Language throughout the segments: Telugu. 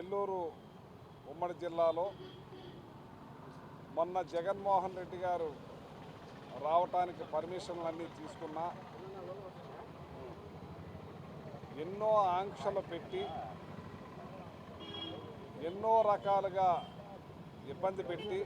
నెల్లూరు ఉమ్మడి జిల్లాలో మొన్న జగన్మోహన్ రెడ్డి గారు రావటానికి పర్మిషన్లు అన్నీ తీసుకున్నా ఎన్నో ఆంక్షలు పెట్టి ఎన్నో రకాలుగా ఇబ్బంది పెట్టి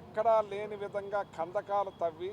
ఎక్కడా లేని విధంగా కందకాలు తవ్వి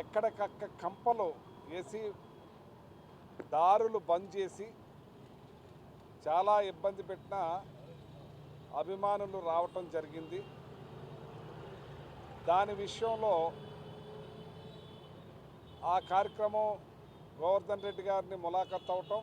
ఎక్కడికక్క కంపలు వేసి దారులు బంద్ చేసి చాలా ఇబ్బంది పెట్టిన అభిమానులు రావటం జరిగింది. దాని విషయంలో ఆ కార్యక్రమం గోవర్ధన్ రెడ్డి గారిని ములాఖత్ అవటం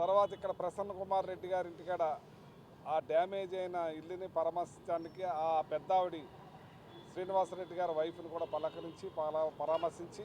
తర్వాత ఇక్కడ ప్రసన్న కుమార్ రెడ్డి గారి ఇంటికాడ ఆ డ్యామేజ్ అయిన ఇల్లుని పరామర్శించడానికి ఆ పెద్దావిడి శ్రీనివాసరెడ్డి గారి వైఫ్ని కూడా పలకరించి పలా పరామర్శించి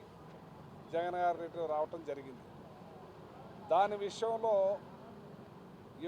జగన్ గారి రెడ్డి రావటం జరిగింది. దాని విషయంలో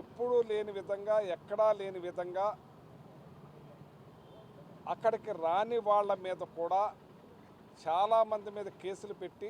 ఎప్పుడూ లేని విధంగా ఎక్కడా లేని విధంగా అక్కడికి రాని వాళ్ళ మీద కూడా చాలామంది మీద కేసులు పెట్టి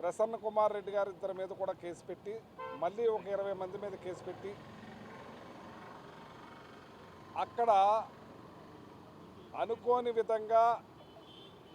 ప్రసన్న కుమార్ రెడ్డి గారి ఇద్దరి మీద కూడా కేసు పెట్టి మళ్ళీ ఒక ఇరవై మంది మీద కేసు పెట్టి అక్కడ అనుకోని విధంగా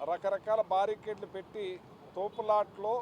రకరకాల బారికేడ్లు పెట్టి తోపులాట్లో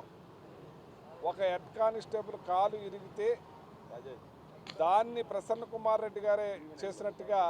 ఒక హెడ్ కానిస్టేబుల్ కాలు ఇరిగితే దాన్ని ప్రసన్న కుమార్ రెడ్డి గారే చేసినట్టుగా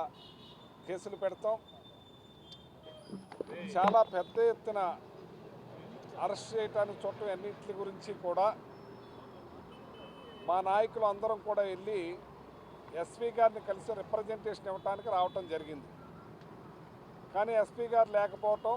కేసులు పెడతాం. చాలా పెద్ద ఎత్తున అరెస్ట్ చేయడానికి చూడటం అన్నింటి గురించి కూడా మా నాయకులు అందరం కూడా వెళ్ళి ఎస్పీ గారిని కలిసి రిప్రజెంటేషన్ ఇవ్వడానికి రావటం జరిగింది. కానీ ఎస్పీ గారు లేకపోవటం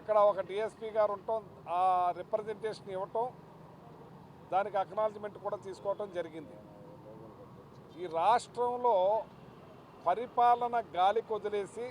ఇక్కడ ఒక డిఎస్పీ గారు ఉండటం ఆ రిప్రజెంటేషన్ ఇవ్వటం దానికి అక్నాలజ్మెంట్ కూడా తీసుకోవటం జరిగింది. ఈ రాష్ట్రంలో పరిపాలన గాలికి వదిలేసి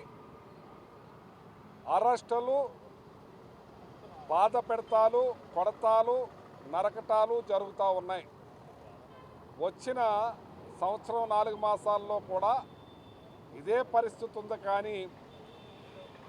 అరెస్టులు బాధ పెడతాలు కొడతాలు నరకటాలు జరుగుతూ ఉన్నాయి. వచ్చిన సంవత్సరం నాలుగు మాసాల్లో కూడా ఇదే పరిస్థితి ఉంది కానీ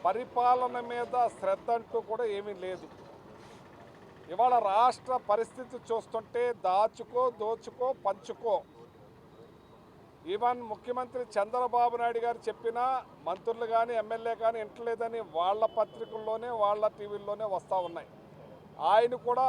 పరిపాలన మీద శ్రద్ధ అంటూ కూడా ఏమీ లేదు. ఇవాళ రాష్ట్ర పరిస్థితి చూస్తుంటే దాచుకో దోచుకో పంచుకో. ఈవెన్ ముఖ్యమంత్రి చంద్రబాబు నాయుడు గారు చెప్పినా మంత్రులు కానీ ఎమ్మెల్యే కానీ ఇంటలేదని వాళ్ళ పత్రికల్లోనే వాళ్ళ టీవీల్లోనే వస్తూ ఉన్నాయి. ఆయన కూడా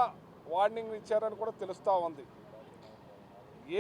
వార్నింగ్ ఇచ్చారని కూడా తెలుస్తూ ఉంది.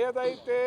ఏదైతే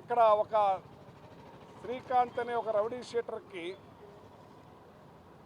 ఇక్కడ ఒక శ్రీకాంత్ అనే ఒక రౌడీ షీటర్కి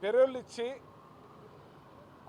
పెరోల్ ఇచ్చి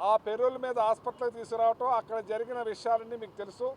ఆ పెరోల్ మీద హాస్పిటల్కి తీసుకురావటం అక్కడ జరిగిన విషయాలన్నీ మీకు తెలుసు.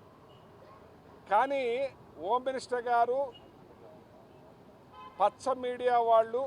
కానీ హోమ్ మినిస్టర్ గారు పచ్చ మీడియా వాళ్ళు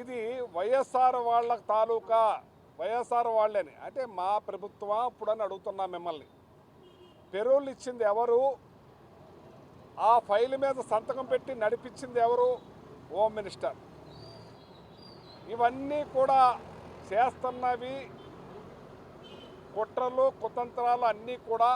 ఇది వైఎస్ఆర్ వాళ్ళ తాలూకా వైఎస్ఆర్ వాళ్ళని. అంటే మా ప్రభుత్వం ఇప్పుడని అడుగుతున్నా మిమ్మల్ని. పెరోల్ ఇచ్చింది ఎవరు? ఆ ఫైల్ మీద సంతకం పెట్టి నడిపించింది ఎవరు? Home minister. ఇవన్నీ కూడా చేస్తున్నవి కుట్రలు కుతంత్రాలు అన్నీ కూడా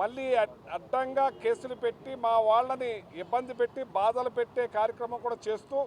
మళ్ళీ అడ్- అడ్డంగా కేసులు పెట్టి మా వాళ్ళని ఇబ్బంది పెట్టి బాధలు పెట్టే కార్యక్రమం కూడా చేస్తూ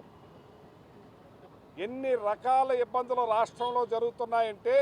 ఎన్ని రకాల ఇబ్బందులు రాష్ట్రంలో జరుగుతున్నాయంటే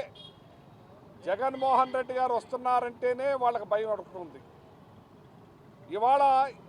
జగన్మోహన్ రెడ్డి గారు వస్తున్నారంటేనే వాళ్ళకి భయం అడుగుతుంది. ఇవాళ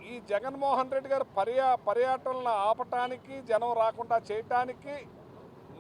ఈ జగన్మోహన్ రెడ్డి గారు పర్యా పర్యటనలు ఆపటానికి జనం రాకుండా చేయటానికి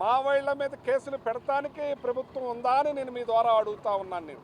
మా వాళ్ళ మీద కేసులు పెడటానికి ప్రభుత్వం ఉందా అని నేను మీ ద్వారా అడుగుతా ఉన్నాను నేను.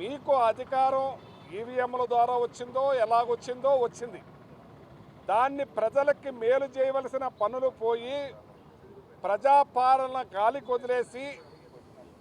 మీకు అధికారం ఈవీఎంల ద్వారా వచ్చిందో ఎలాగొచ్చిందో వచ్చింది. దాన్ని ప్రజలకి మేలు చేయవలసిన పనులు పోయి ప్రజాపాలన గాలికి వదిలేసి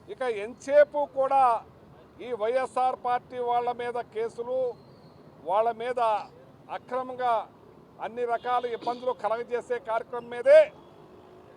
ఇక ఎంతసేపు కూడా ఈ వైఎస్ఆర్ పార్టీ వాళ్ళ మీద కేసులు వాళ్ళ మీద అక్రమంగా అన్ని రకాల ఇబ్బందులు కలగజేసే కార్యక్రమం మీదే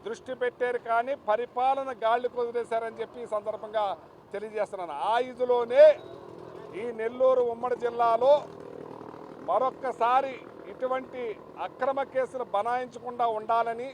దృష్టి పెట్టారు కానీ పరిపాలన గాళ్ళు కుదిరేశారని చెప్పి ఈ సందర్భంగా తెలియజేస్తున్నాను. ఆ ఇదిలోనే ఈ నెల్లూరు ఉమ్మడి జిల్లాలో మరొక్కసారి ఇటువంటి అక్రమ కేసులు బనాయించకుండా ఉండాలని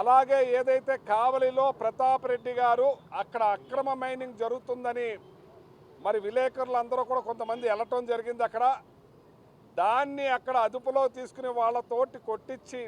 అలాగే ఏదైతే కావలిలో ప్రతాప్ రెడ్డి గారు అక్కడ అక్రమ మైనింగ్ జరుగుతుందని మరి విలేకరులు అందరూ కూడా కొంతమంది వెళ్ళటం జరిగింది అక్కడ. దాన్ని అక్కడ అదుపులో తీసుకుని వాళ్ళతోటి కొట్టించి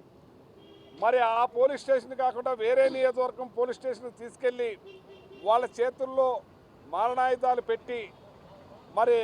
మరి ఆ పోలీస్ స్టేషన్ కాకుండా వేరే నియోజకవర్గం పోలీస్ స్టేషన్ తీసుకెళ్ళి వాళ్ళ చేతుల్లో మారణాయుధాలు పెట్టి మరి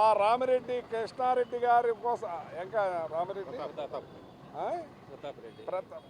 ఆ రామిరెడ్డి కృష్ణారెడ్డి గారి కోసం ఇంకా రామిరెడ్డి?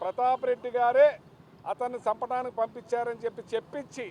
ప్రతాప్ రెడ్డి. గారే అతన్ని చంపడానికి పంపించారని చెప్పి చెప్పించి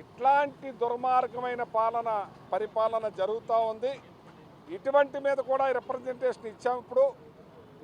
ఇట్లాంటి దుర్మార్గమైన పాలన పరిపాలన జరుగుతూ ఉంది. ఇటువంటి మీద కూడా రిప్రజెంటేషన్ ఇచ్చాం ఇప్పుడు.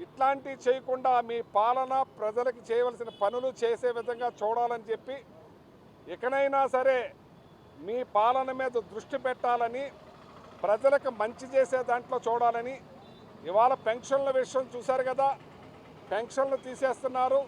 ఇట్లాంటివి చేయకుండా మీ పాలన ప్రజలకు చేయవలసిన పనులు చేసే విధంగా చూడాలని చెప్పి ఇకనైనా సరే మీ పాలన మీద దృష్టి పెట్టాలని ప్రజలకు మంచి చేసే దాంట్లో చూడాలని ఇవాళ పెన్షన్ల విషయం చూశారు కదా పెన్షన్లు తీసేస్తున్నారు.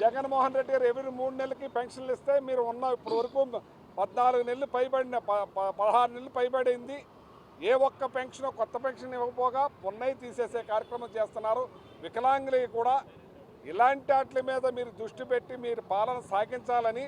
జగన్మోహన్ రెడ్డి గారు ఎవరి మూడు నెలలకి పెన్షన్లు ఇస్తే మీరు ఉన్న ఇప్పటి వరకు పద్నాలుగు నెలలు పైబడిన ప- ప- పదహారు నెలలు పైబడింది. ఏ ఒక్క పెన్షన్ కొత్త పెన్షన్ ఇవ్వకపోగా పున్నయ్య తీసేసే కార్యక్రమం చేస్తున్నారు. వికలాంగులకి కూడా ఇలాంటి వాటి మీద మీరు దృష్టి పెట్టి మీరు పాలన సాగించాలని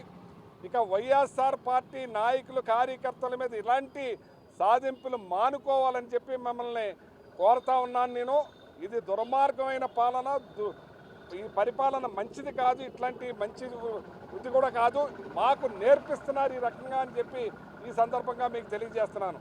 ఇక వైఎస్ఆర్ పార్టీ నాయకులు కార్యకర్తల మీద ఇలాంటి సాధింపులు మానుకోవాలని చెప్పి మిమ్మల్ని కోరుతా ఉన్నాను నేను. ఇది దుర్మార్గమైన పాలన దు- ఈ పరిపాలన మంచిది కాదు ఇట్లాంటి మంచి ఇది కూడా కాదు. మాకు నేర్పిస్తున్నారు ఈ రకంగా అని చెప్పి ఈ సందర్భంగా మీకు తెలియజేస్తున్నాను.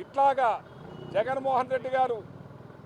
ఇట్లాగా జగన్మోహన్ రెడ్డి గారు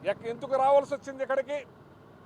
ఎక్- ఎందుకు రావాల్సి వచ్చింది ఇక్కడికి?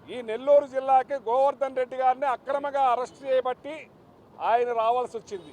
ఈ నెల్లూరు జిల్లాకి గోవర్ధన్ రెడ్డి గారిని అక్రమంగా అరెస్ట్ చేయబట్టి ఆయన రావాల్సి వచ్చింది.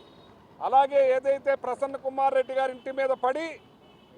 అలాగే ఏదైతే ప్రసన్న కుమార్ రెడ్డి గారి ఇంటి మీద పడి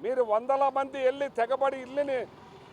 మీరు వందల మంది వెళ్ళి తెగబడి ఇల్లుని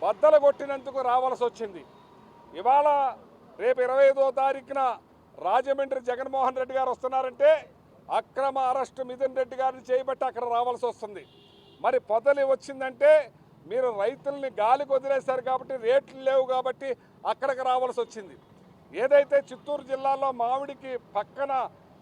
బద్దలు కొట్టినందుకు రావాల్సి వచ్చింది. ఇవాళ రేపు ఇరవై ఐదో తారీఖున రాజమండ్రి జగన్మోహన్ రెడ్డి గారు వస్తున్నారంటే అక్రమ అరెస్టు మిథున్ రెడ్డి గారిని చేయబట్టి అక్కడ రావాల్సి వస్తుంది. మరి పొదలి వచ్చిందంటే మీరు రైతుల్ని గాలికి వదిలేశారు కాబట్టి రేట్లు లేవు కాబట్టి అక్కడికి రావాల్సి వచ్చింది. ఏదైతే చిత్తూరు జిల్లాలో మామిడికి పక్కన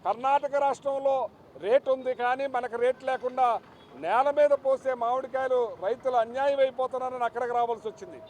కర్ణాటక రాష్ట్రంలో రేటు ఉంది కానీ మనకు రేట్ లేకుండా నేల మీద పోసే మామిడికాయలు రైతులు అన్యాయం అయిపోతున్నారని అక్కడికి రావాల్సి వచ్చింది.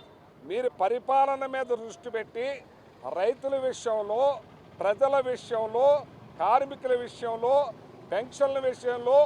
మీరు పరిపాలన మీద దృష్టి పెట్టి రైతుల విషయంలో ప్రజల విషయంలో కార్మికుల విషయంలో పెన్షన్ల విషయంలో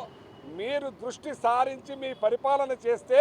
మీరు దృష్టి సారించి మీ పరిపాలన చేస్తే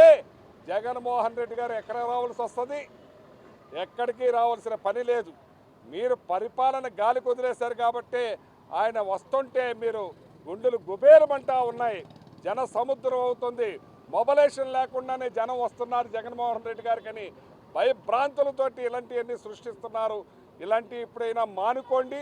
జగన్మోహన్ రెడ్డి గారు ఎక్కడ రావాల్సి వస్తుంది? ఎక్కడికి రావాల్సిన పని లేదు. మీరు పరిపాలన గాలికి వదిలేశారు కాబట్టి ఆయన వస్తుంటే మీరు గుండెలు గుబేరమంటా ఉన్నాయి. జన సముద్రం అవుతుంది. మొబలేషన్ లేకుండానే జనం వస్తున్నారు జగన్మోహన్ రెడ్డి గారికని భయభ్రాంతులతోటి ఇలాంటివన్నీ సృష్టిస్తున్నారు. ఇలాంటి ఇప్పుడైనా మానుకోండి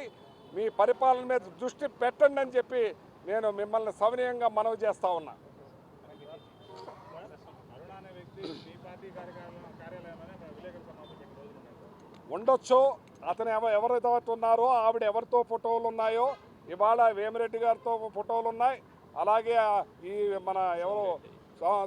మీ పరిపాలన మీద దృష్టి పెట్టండి అని చెప్పి నేను మిమ్మల్ని సవినయంగా మనవి చేస్తా ఉన్నా. ఉండొచ్చు. అతను ఎవ ఎవరితో ఉన్నారో ఆవిడ ఎవరితో ఫోటోలు ఉన్నాయో ఇవాళ వేమిరెడ్డి గారితో ఫోటోలు ఉన్నాయి. అలాగే ఈ మన ఎవరు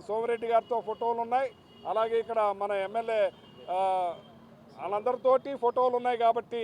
సోమిరెడ్డి గారితో ఫోటోలు ఉన్నాయి. అలాగే ఇక్కడ మన ఎమ్మెల్యే వాళ్ళందరితోటి ఫోటోలు ఉన్నాయి కాబట్టి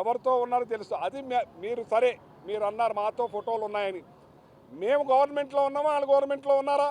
ఎవరితో ఉన్నారో తెలుసు. అది మీరు సరే మీరు అన్నారు మాతో ఫోటోలు ఉన్నాయని. మేము గవర్నమెంట్లో ఉన్నామా? వాళ్ళు గవర్నమెంట్లో ఉన్నారా?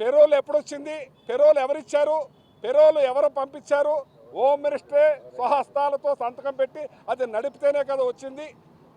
పెరోల్ ఎప్పుడు వచ్చింది పెరోల్ ఎవరిచ్చారు? పెరోల్ ఎవరు పంపించారు? హోమ్ మినిస్టరే స్వహస్తాలతో సంతకం పెట్టి అది నడిపితేనే కదా వచ్చింది.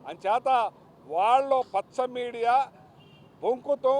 అంచేత వాళ్ళు పచ్చ మీడియా బొంకుతాం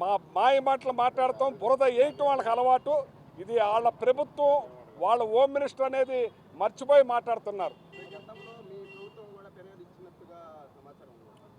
మా మాయ మాటలు మాట్లాడతాం బురద వేయటం వాళ్ళకి అలవాటు. ఇది వాళ్ళ ప్రభుత్వం వాళ్ళ హోమ్ మినిస్టర్ అనేది మర్చిపోయి మాట్లాడుతున్నారు.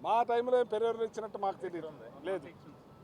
మా టైంలో పెరోల్ ఇచ్చినట్టు మాకు తెలియదు లేదు.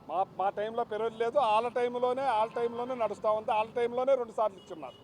మా మా టైంలో పెరోల్ లేదు. వాళ్ళ టైంలోనే వాళ్ళ టైంలోనే నడుస్తూ ఉంది. వాళ్ళ టైంలోనే రెండు సార్లు ఇచ్చున్నారు.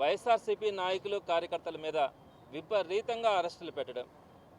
వైఎస్ఆర్సీపీ నాయకులు కార్యకర్తల మీద విపరీతంగా అరెస్టులు పెట్టడం.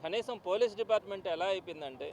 కనీసం పోలీస్ డిపార్ట్మెంట్ ఎలా అయిపోయిందంటే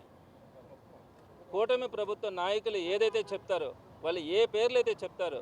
కూటమి ప్రభుత్వ నాయకులు ఏదైతే చెప్తారో వాళ్ళు ఏ పేర్లు అయితే చెప్తారు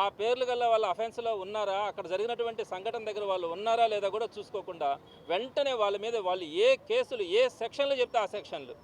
ఆ పేర్లు గల వాళ్ళ అఫెన్స్లో ఉన్నారా అక్కడ జరిగినటువంటి సంఘటన దగ్గర వాళ్ళు ఉన్నారా లేదా కూడా చూసుకోకుండా వెంటనే వాళ్ళ మీద వాళ్ళు ఏ కేసులు ఏ సెక్షన్లు చెప్తే ఆ సెక్షన్లు.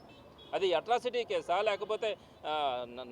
అది అట్రాసిటీ కేసా లేకపోతే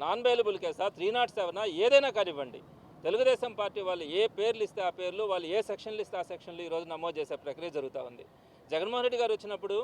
నాన్ బెయిలబుల్ కేసా త్రీ నాట్ సెవెనా ఏదైనా కానివ్వండి. తెలుగుదేశం పార్టీ వాళ్ళు ఏ పేర్లు ఇస్తే ఆ పేర్లు వాళ్ళు ఏ సెక్షన్లు ఇస్తే ఆ సెక్షన్లు ఈరోజు నమోదు చేసే ప్రక్రియ జరుగుతూ ఉంది. జగన్మోహన్ రెడ్డి గారు వచ్చినప్పుడు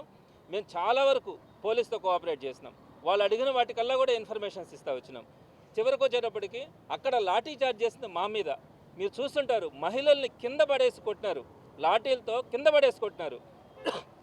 మేము చాలా వరకు పోలీస్తో కోఆపరేట్ చేసినాం. వాళ్ళు అడిగిన వాటికల్లా కూడా ఇన్ఫర్మేషన్స్ ఇస్తూ వచ్చినాం. చివరికి వచ్చేటప్పటికి అక్కడ లాఠీ చార్జ్ చేసింది మా మీద. మీరు చూస్తుంటారు మహిళల్ని కింద పడేసి కొట్టినారు. లాఠీలతో కింద పడేసి కొట్టినారు.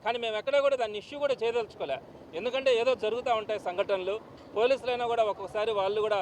కానీ మేము ఎక్కడ కూడా దాన్ని ఇష్యూ కూడా చేయదలుచుకోలే. ఎందుకంటే ఏదో జరుగుతూ ఉంటాయి సంఘటనలు పోలీసులైనా కూడా ఒక్కొక్కసారి వాళ్ళు కూడా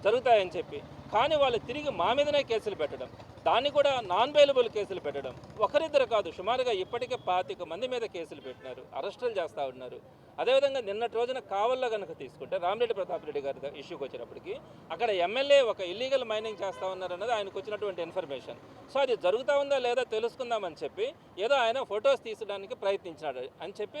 జరుగుతాయని చెప్పి. కానీ వాళ్ళు తిరిగి మా మీదనే కేసులు పెట్టడం దాన్ని కూడా నాన్ బెయిలబుల్ కేసులు పెట్టడం ఒకరిద్దరు కాదు సుమారుగా ఇప్పటికే పాతిక మంది మీద కేసులు పెట్టినారు అరెస్టులు చేస్తూ ఉన్నారు. అదేవిధంగా నిన్నటి రోజున కావల్లో కనుక తీసుకుంటే రామిరెడ్డి ప్రతాప్ రెడ్డి గారి ఇష్యూకి వచ్చినప్పటికీ అక్కడ ఎమ్మెల్యే ఒక ఇల్లీగల్ మైనింగ్ చేస్తూ ఉన్నారు అన్నది ఆయనకు వచ్చినటువంటి ఇన్ఫర్మేషన్ సో అది జరుగుతూ ఉందా లేదా తెలుసుకుందామని చెప్పి ఏదో ఆయన ఫొటోస్ తీసడానికి ప్రయత్నించినాడు అని చెప్పి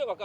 ఒక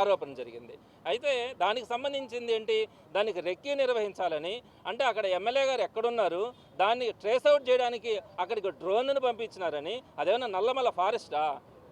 ఆరోపణ జరిగింది. అయితే దానికి సంబంధించింది ఏంటి? దానికి రెక్కి నిర్వహించాలని అంటే అక్కడ ఎమ్మెల్యే గారు ఎక్కడున్నారు? దాన్ని ట్రేస్ అవుట్ చేయడానికి అక్కడికి డ్రోన్ను పంపించినారని అదేమన్నా నల్లమల్ల ఫారెస్టా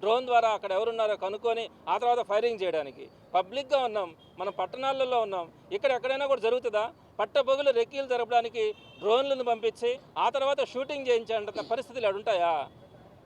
డ్రోన్ ద్వారా అక్కడ ఎవరున్నారో కనుక్కొని ఆ తర్వాత ఫైరింగ్ చేయడానికి. పబ్లిక్గా ఉన్నాం మనం పట్టణాలలో ఉన్నాం. ఇక్కడ ఎక్కడైనా కూడా జరుగుతుందా? పట్టపొగులు రెక్కీలు జరపడానికి డ్రోన్లను పంపించి ఆ తర్వాత షూటింగ్ చేయించేంత పరిస్థితులు అక్కడ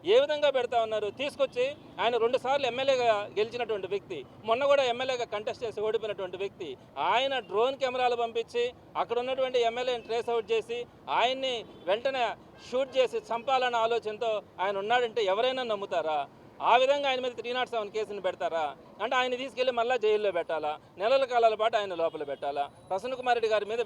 ఏ విధంగా పెడతా ఉన్నారు? తీసుకొచ్చి ఆయన రెండుసార్లు ఎమ్మెల్యేగా గెలిచినటువంటి వ్యక్తి మొన్న కూడా ఎమ్మెల్యేగా కంటెస్ట్ చేసి ఓడిపోయినటువంటి వ్యక్తి ఆయన డ్రోన్ కెమెరాలు పంపించి అక్కడ ఉన్నటువంటి ఎమ్మెల్యేని ట్రేస్ అవుట్ చేసి ఆయన్ని వెంటనే షూట్ చేసి చంపాలన్న ఆలోచనతో ఆయన ఉన్నాడంటే ఎవరైనా నమ్ముతారా? ఆ విధంగా ఆయన మీద త్రీ నాట్ సెవెన్ కేసుని పెడతారా? అంటే ఆయన తీసుకెళ్ళి మళ్ళీ జైల్లో పెట్టాలా? నెలల కాలాల పాటు ఆయన లోపల పెట్టాలా? ప్రసన్న కుమార్ రెడ్డి గారి మీద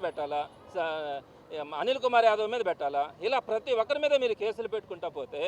పెట్టాలా? అనిల్ కుమార్ యాదవ్ మీద పెట్టాలా? ఇలా ప్రతి ఒక్కరి మీద మీరు కేసులు పెట్టుకుంటా పోతే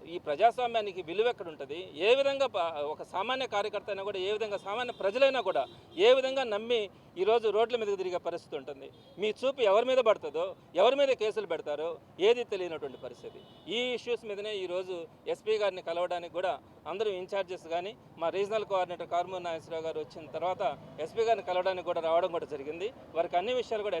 ఈ ప్రజాస్వామ్యానికి విలువ ఎక్కడ ఉంటుంది ఏ విధంగా ఒక సామాన్య కార్యకర్త అయినా కూడా ఏ విధంగా సామాన్య ప్రజలైనా కూడా ఏ విధంగా నమ్మి ఈరోజు రోడ్ల మీదకి తిరిగే పరిస్థితి ఉంటుంది. మీ చూపు ఎవరి మీద పడుతుందో ఎవరి మీద కేసులు పెడతారో ఏది తెలియనటువంటి పరిస్థితి. ఈ ఇష్యూస్ మీదనే ఈరోజు ఎస్పీ గారిని కలవడానికి కూడా అందరూ ఇన్ఛార్జెస్ కానీ మా రీజనల్ కోఆర్డినేటర్ కార్మూర్ నాగేశ్వరరావు గారు వచ్చిన తర్వాత ఎస్పీ గారిని కలవడానికి కూడా రావడం కూడా జరిగింది. వారికి అన్ని విషయాలు కూడా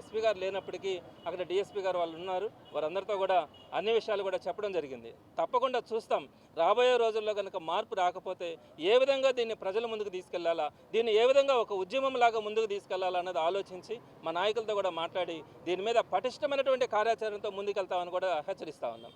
ఎస్పీ గారు లేనప్పటికీ అక్కడ డిఎస్పీ గారు వాళ్ళు ఉన్నారు. వారందరితో కూడా అన్ని విషయాలు కూడా చెప్పడం జరిగింది. తప్పకుండా చూస్తాం. రాబోయే రోజుల్లో కనుక మార్పు రాకపోతే ఏ విధంగా దీన్ని ప్రజల ముందుకు తీసుకెళ్ళాలా? దీన్ని ఏ విధంగా ఒక ఉద్యమం లాగా ముందుకు తీసుకెళ్ళాలి అన్నది ఆలోచించి మా నాయకులతో కూడా మాట్లాడి దీని మీద పటిష్టమైనటువంటి కార్యాచరణతో ముందుకెళ్తామని కూడా హెచ్చరిస్తా ఉన్నాం.